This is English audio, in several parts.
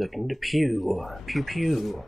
Looking to pew. Pew pew.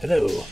Hello.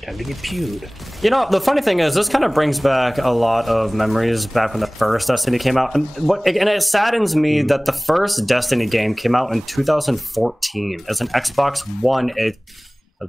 Time to get pewed. You know, the funny thing is, this kind of brings back a lot of memories back when the first Destiny came out, and what and it saddens me Hmm. that the first Destiny game came out in 2014 as an Xbox One. It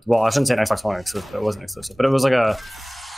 well, I shouldn't say an Xbox One exclusive. It wasn't exclusive, but it was like a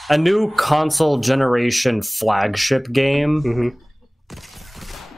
a new console generation flagship game, Mm-hmm.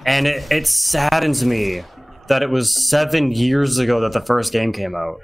and it, it saddens me that it was seven years ago that the first game came out.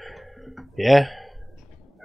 Yeah.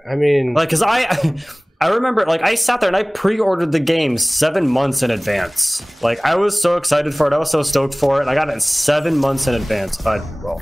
I mean, Like, cause I, I remember, like, I sat there and I pre-ordered the game seven months in advance. Like, I was so excited for it. I was so stoked for it. I got it seven months in advance. I well,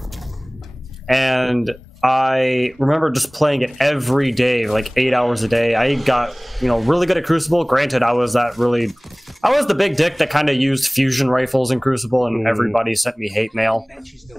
and I remember just playing it every day, like eight hours a day. I got, you know, really good at Crucible. Granted, I was that really, I was the big dick that kind of used fusion rifles in Crucible, and Mm. everybody sent me hate mail.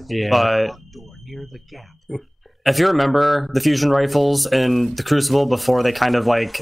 yeah. But the if you remember the fusion rifles in the Crucible before they kind of like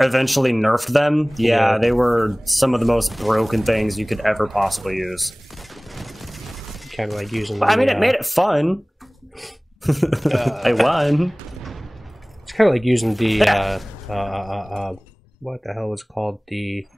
eventually nerfed them, yeah, Yeah. they were some of the most broken things you could ever possibly use. kind of like using. But, I mean, it uh, made it fun. I won. It's kind of like using the. Yeah. Uh, uh, uh, uh, what the hell was called? The.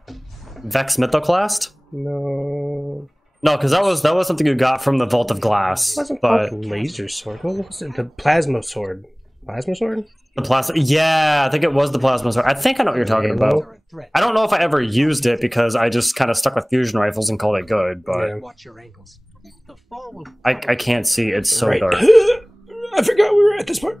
Vex Mythoclast? No. No, because that was that was something you got from the Vault of Glass. It wasn't But called laser sword. What was it? The plasma sword. Plasma sword? the plasma, yeah, I think it was the plasma sword. I think I know what you're talking Halo? about. I don't know if I ever used it because I just kind of stuck with fusion rifles and called it good. But Yeah. Watch your ankles. The fall will I, I can't see. It's so Right. dark. I forgot we were at this part.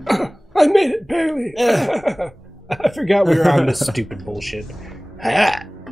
I made it barely. I forgot we were on this stupid bullshit.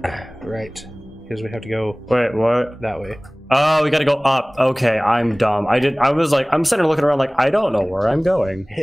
right. Because we have to go Wait, what? that way. Oh, we gotta go up. Okay, I'm dumb. I did. I was like, I'm sitting looking around, like I don't know where I'm going.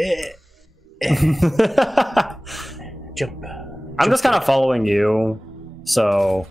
Jump. I'm just kind of following you, so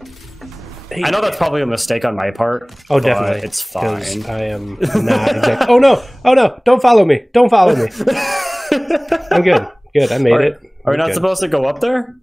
I know that's probably a mistake on my part. Oh, definitely. it's fine. I am not. Oh no! Oh no! Don't follow me! Don't follow me! I'm good. Good. I made Are, it. are we not good. supposed to go up there?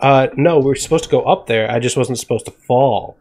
Uh, no, we're supposed to go up there. I just wasn't supposed to fall.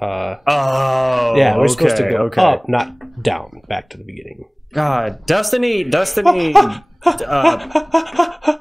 Uh, Oh, yeah, we're okay, supposed to go okay. up, not down. Back to the beginning. God, Destiny, Destiny. uh,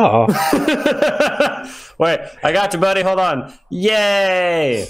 Oh, Wait, I got you, buddy. Hold on. Yay!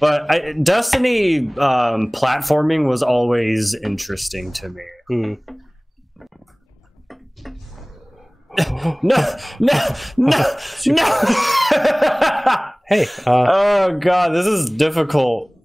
But I, Destiny um, platforming was always interesting to me. hmm. No, no, no, no! Hey, uh, oh god, this is difficult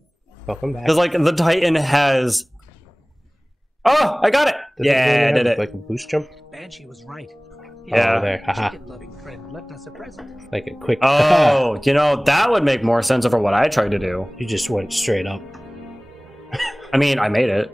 welcome back. because like the Titan has. Oh, I got it! Does yeah, I did it. Like a boost jump, Banshee was right. Yeah. Oh, there. Haha. Chicken-loving friend left us a present. like a quick. Oh, you know that would make more sense over what I tried to do. you just went straight up. I mean, I made it.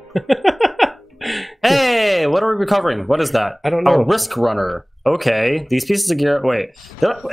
hey, what are we recovering? What is that? I don't know. A risk runner. Okay, these pieces of gear. Wait,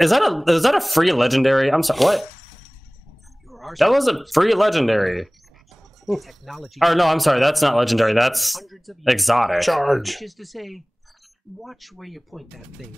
is that a is that a free legendary? I'm sorry. What? That was a free legendary. technology. Or no, I'm sorry. That's not legendary. That's hundreds of years. exotic. Charge. Which is to say, watch where you point that thing.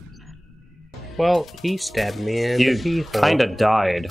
Well, he stabbed me in the pee hole. kind of died.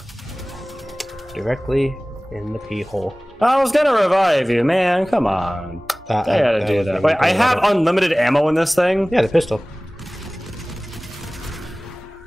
directly in the pee hole. I was gonna revive you, man. Come on. Uh, I gotta do that. Wait, I have that. unlimited ammo in this thing. Yeah, the pistol.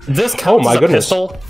This counts Oh my as a goodness. pistol.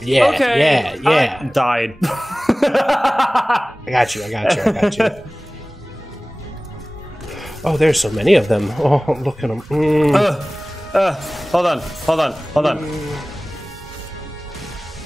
Yeah, Okay. yeah, yeah. I died. I got you. I got you. I got you. oh, there's so many of them. Oh, look at them. Mm. Uh, uh, hold on, hold on, hold on.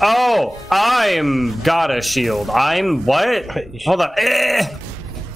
Oh, I'm got a shield. I'm what? Hold on. Eh,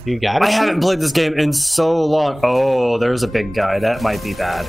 you got it. I haven't played this game in so long. Oh, there's a big guy. That might be bad.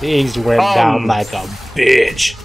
He's went Um, down like a bitch.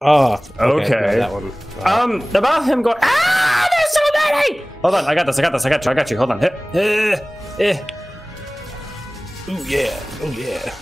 Oh, okay. Okay. that one. Uh, Um, about him going. Ah, there's so many. Hold on, I got this. I got this. I got you. I got you. Hold on. Eh, eh, eh. oh yeah. Oh yeah.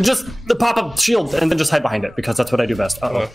Just the pop up shield and then just hide behind it because that's what I do best. Uh oh.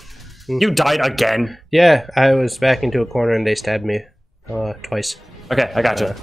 You died again. Yeah, I was back into a corner and they stabbed me uh, twice. Okay, I got you.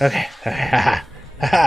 Okay.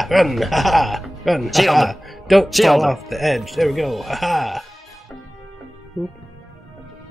run, ha run. Shield. Don't Shield. fall off the edge. There we go. Ha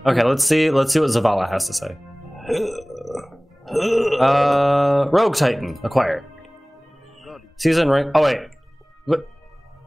Okay, let's see. Let's see what Zavala has to say. Uh, Rogue Titan acquired. Season rank. Oh wait, what?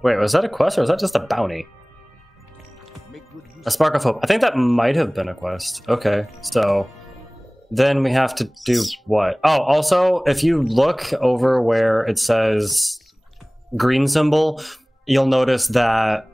Wait, was that a quest or was that just a bounty? A spark of hope. I think that might have been a quest. Okay, so then we have to do what? Oh, also, if you look over where it says green symbol, you'll notice that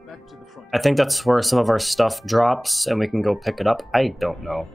I think that's where some of our stuff drops and we can go pick it up. I don't know.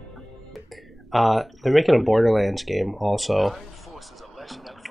Uh, they're making a Borderlands game also,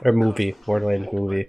or movie, Borderlands movie.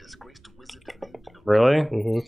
Really? hmm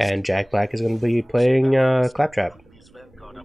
And Jack Black is going to be playing uh, Claptrap.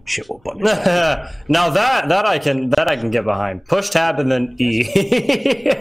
Shit will button. now that that I can that I can get behind. Push tab and then E.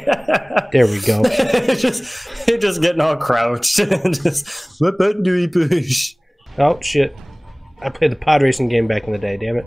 There we go. just just getting all crouched. just what button do we push? Oh shit! I played the pod racing game back in the day. Damn it!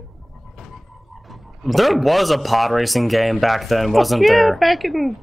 There was a pod racing game back then, wasn't yeah, there? back in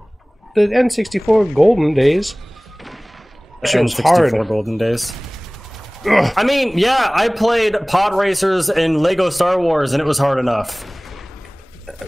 the N64 golden days. Shit was hard. N64 golden days. I mean, yeah, I played pod racers in Lego Star Wars, and it was hard enough.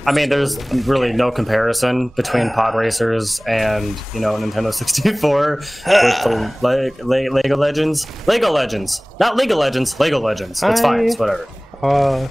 I mean, there's really no comparison between pod racers and you know Nintendo 64 with the Le- Le- Lego Legends. Lego Legends, not League of Legends. Lego Legends. It's fine. It's whatever. Uh,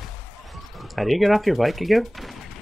how do you get off your bike again?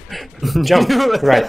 jump. right.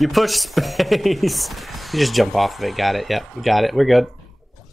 You push space. You just jump off of it. Got it. Yep. Got it. We're good.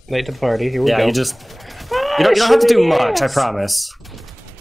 Late to the party. Here we Yeah, go. Yeah, you just you don't, you don't have to do much. I promise.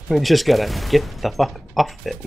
We just gotta get the fuck off it.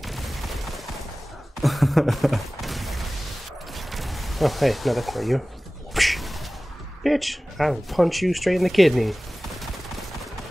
oh, hey, no, that's not you. Psh. Bitch, I will punch you straight in the kidney.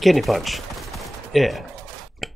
Kidney punch. Yeah.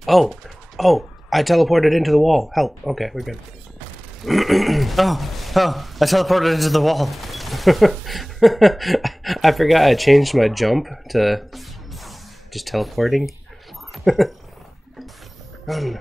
Oh, oh, I teleported into the wall. Help. Okay, we're good. Oh, oh! I teleported into the wall. I forgot I changed my jump to just teleporting. run,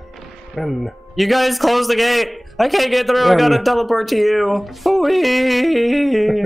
run. You guys close the gate. I can't get through. I gotta teleport to you. Whee!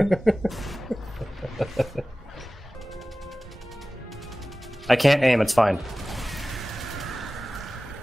I can't aim. It's fine.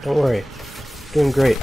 Don't worry. Doing great.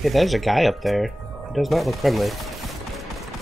hey, there's a guy up there. He does not look friendly.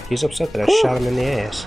He's upset that I shot him in the ass.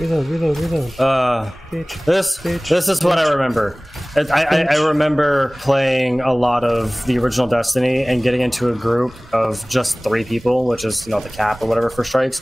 Reload, reload, reload. Uh, Bitch. this Bitch, this is what I remember. I, I, I remember playing a lot of the original Destiny and getting into a group of just three people, which is you know the cap or whatever for strikes,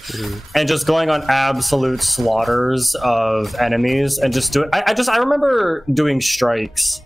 and just going on absolute slaughters of enemies and just doing. I, I just I remember doing strikes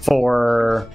for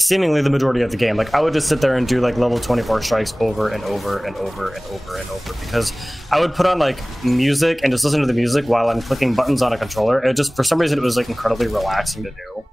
seemingly the majority of the game. Like I would just sit there and do like level 24 strikes over and over and over and over and over because I would put on like music and just listen to the music while I'm clicking buttons on a controller. It just for some reason it was like incredibly relaxing to do.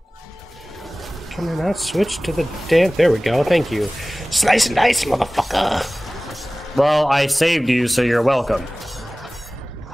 Can I not switch to the damn? There we go. Thank you. Slice and dice, motherfucker. Well, I saved you, so you're welcome.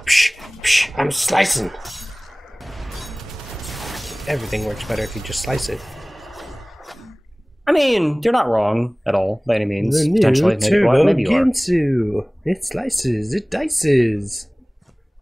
Psh, psh, I'm slicing. Everything works better if you just slice it. I mean, you're not wrong at all by any means. The Potentially, maybe, Turbo well, maybe. Ginsu. It slices, it dices.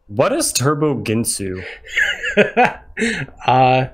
What is Turbo Ginsu? uh,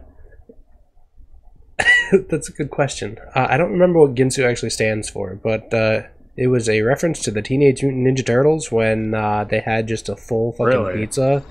that's a good question. Uh, I don't remember what Ginsu actually stands for, but uh, it was a reference to the Teenage Mutant Ninja Turtles when uh, they had just a full fucking Really? pizza,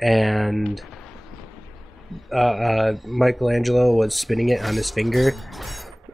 and uh, uh, Michelangelo was spinning it on his finger,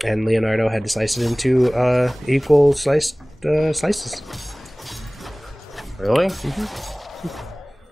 and Leonardo had to slice it into uh, equal sliced uh, slices. Really?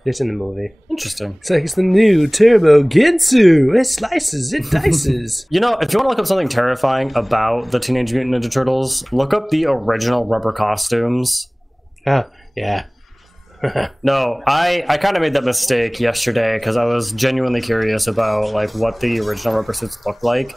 It's in the movie. Interesting. It's like it's the new Turbo Ginsu. It slices, it dices. You know, if you want to look up something terrifying about the Teenage Mutant Ninja Turtles, look up the original rubber costumes. ah, yeah. No, I, I kind of made that mistake yesterday because I was genuinely curious about like what the original rubber suits looked like.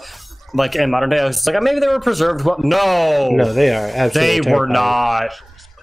Like in modern day, I was like, maybe they were preserved. Well, no, No, they are absolutely. they were not.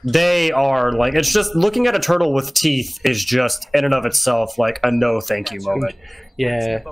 They are like it's just looking at a turtle with teeth is just in and of itself like a no thank you moment. Yeah,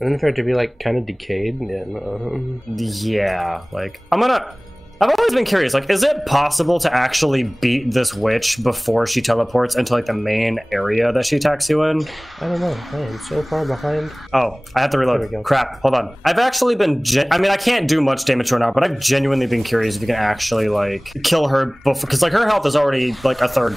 and then for it to be like kind of decayed, yeah, no. Yeah, like I'm gonna. I've always been curious. Like, is it possible to actually beat this witch before she teleports into like the main area that she attacks you in? I don't know. I am so far behind. Oh, I have to reload. There we go. Crap. Hold on. I've actually been. I mean, I can't do much damage to her now, but I've genuinely been curious if you can actually like kill her before, because like her health is already like a third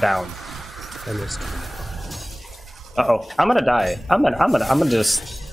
down. I missed. Uh oh, I'm gonna die. I'm gonna. I'm gonna. I'm gonna just.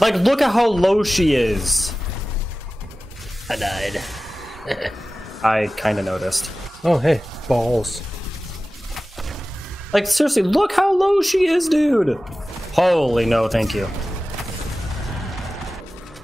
Like, look at how low she is. I died. I kind of noticed. Oh, hey. Balls. Like, seriously, look how low she is, dude. Holy no, thank you.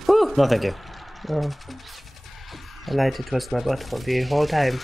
Whew, no, thank you. Oh. I lied it was my butthole the whole time.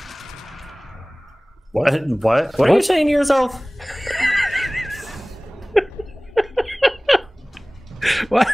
What? What? What are you saying to yourself? What?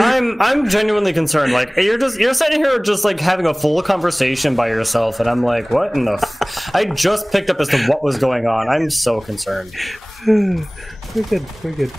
I'm I'm genuinely concerned. Like you're just you're sitting here just like having a full conversation by yourself, and I'm like, what in the? F-? I just picked up as to what was going on. I'm so concerned. We're good. We're good.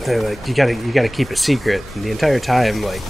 They're like, you gotta, you gotta keep it secret. And the entire time, like,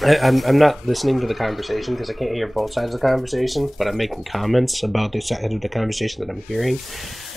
I, I'm, I'm not listening to the conversation because I can't hear both sides of the conversation. But I'm making comments about the side of the conversation that I'm hearing,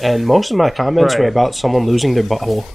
and most of my comments were about someone losing their butthole.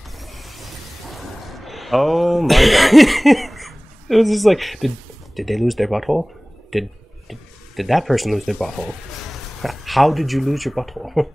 Oh my god! It was just like, did, did they lose their butthole? Did, did, did that person lose their butthole? How did you lose your butthole?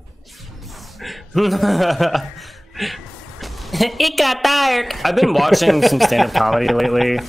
it got dark. I've been watching some stand-up comedy lately,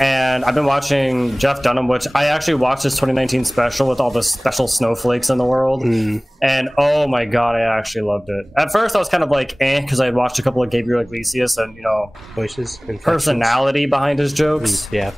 and I've been watching Jeff Dunham, which I actually watched his 2019 special with all the special snowflakes in the world, and oh my god, I actually loved it. At first, I was kind of like, eh, because I had watched a couple of Gabriel Iglesias and you know Voices, personality behind his jokes, Yeah,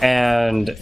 and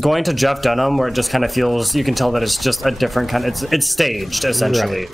going to Jeff Dunham, where it just kind of feels you can tell that it's just a different kind. It's it's staged essentially.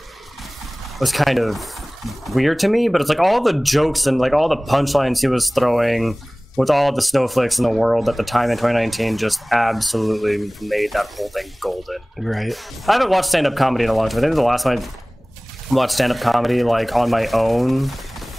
Was kind of weird to me, but it's like all the jokes and like all the punchlines he was throwing with all the snowflakes in the world at the time in 2019 just absolutely made that whole thing golden. right. I haven't watched stand up comedy in a long time. I think the last time I watched stand up comedy like on my own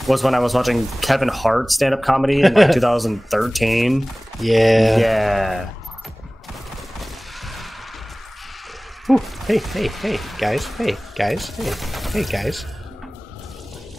was when I was watching Kevin Hart stand up comedy in like 2013. Yeah. Yeah. Ooh, hey, hey, hey, guys, hey, guys, hey, hey, guys.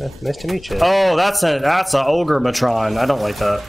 Uh, nice to meet you. Oh, that's a that's a ogre matron. I don't like that.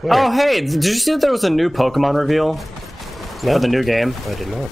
Where? Oh, hey, did you see that there was a new Pokemon reveal no, for the new game? I did not.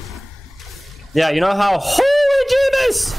Yeah, you know how holy Jesus!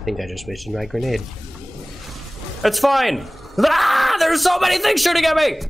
I think I just wasted my grenade. It's fine. Ah, there's so many things shooting at me.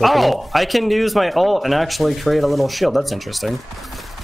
Oh, I can use my ult and actually create a little shield. That's interesting.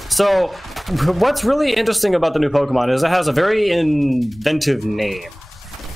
So, what's really interesting about the new Pokemon is it has a very inventive name.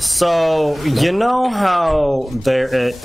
So, you know how there, it,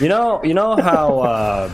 you know, you know how, uh,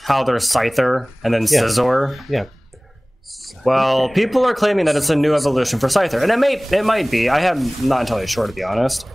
how there's Scyther and then Yeah. Scizor. Yeah. Well, people are claiming that it's a new evolution for Scyther, and it may, it might be. I am not entirely sure to be honest.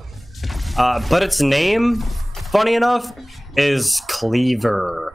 Uh, but its name, funny enough, is Kleavor.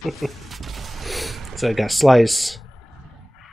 So I got slice,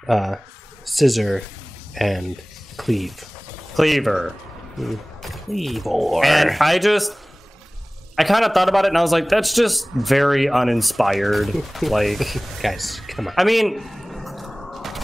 uh, scissor, and cleave. Cleaver. Kleavor. And I just, I kind of thought about it, and I was like, that's just very uninspired. like, guys, come on. I mean,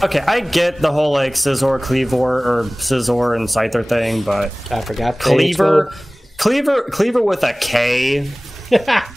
okay, I get the whole like Scizor, Kleavor, or Scizor and Scyther thing, but I forgot. Cleaver, Cleaver, Cleaver with a K.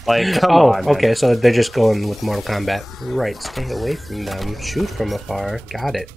Like, come oh, on. man. okay. So they're just going with Mortal Kombat. Right. Stay away from them. Shoot from afar. Got it.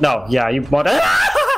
No, yeah, you want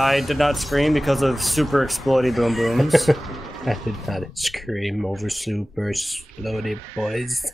I did not scream because of super explodey boom booms. I did not scream over super slowly, boys.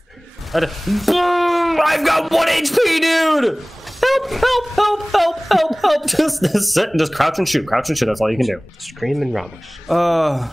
I boom! I've got one HP, dude! Help! Help! Help! Help! Help! Help! Just, just sit and just crouch and shoot. Crouch and shoot. That's all you can do. Scream and run. Uh,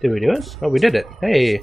Did we do it? Oh, we did it. Hey,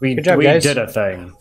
we Good job, we guys. did a thing.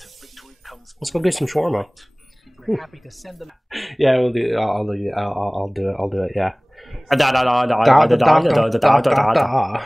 let's go get some shawarma. We're happy to send them. Yeah, we'll do. I'll, I'll, do- I'll, I'll, I'll do it. I'll do it. Yeah. Da da da da Da, da da, da da da da da da. da.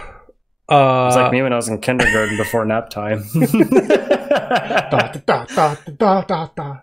Uh, It's like me when I was in kindergarten before nap time. da, da, da, da, da, da, da.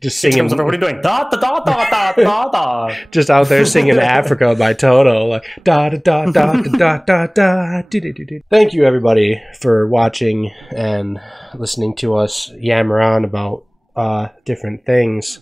just singing, over. What are you doing? Da da da da da da da. just out there singing Africa by Toto, like da da da da da da da. do. Thank you everybody for watching and listening to us yammer on about uh, different things.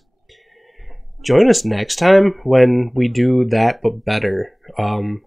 Join us next time when we do that, but better, um,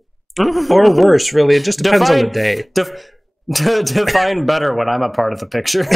or worse. Really, it just depends on the day. Def- to define better when I'm a part of the picture.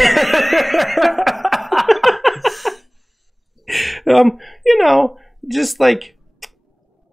um, you know, just like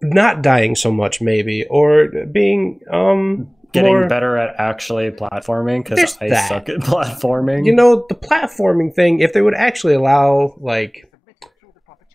not dying so much, maybe, or being um Getting more, better at actually platforming because I that. suck at platforming. You know, the platforming thing. If they would actually allow, like,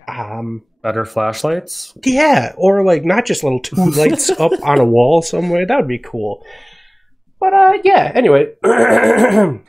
um, better flashlights. yeah, or like not just little two lights up on a wall somewhere, that would be cool. But uh, yeah. Anyway,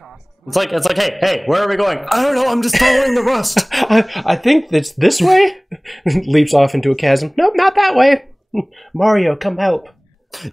It's like it's like, hey, hey, where are we going? I don't know. I'm just following the rust. I think it's this way. Leaps off into a chasm. Nope, not that way. Mario, come help.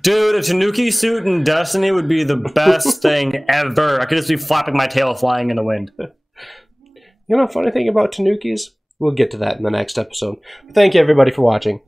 Dude, a Tanuki suit in Destiny would be the best thing ever. I could just be flapping my tail, flying in the wind. You know, funny thing about Tanukis? We'll get to that in the next episode. But thank you everybody for watching.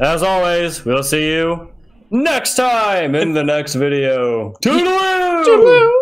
As always, we'll see you next time in the next video. Toodaloo! Toodaloo!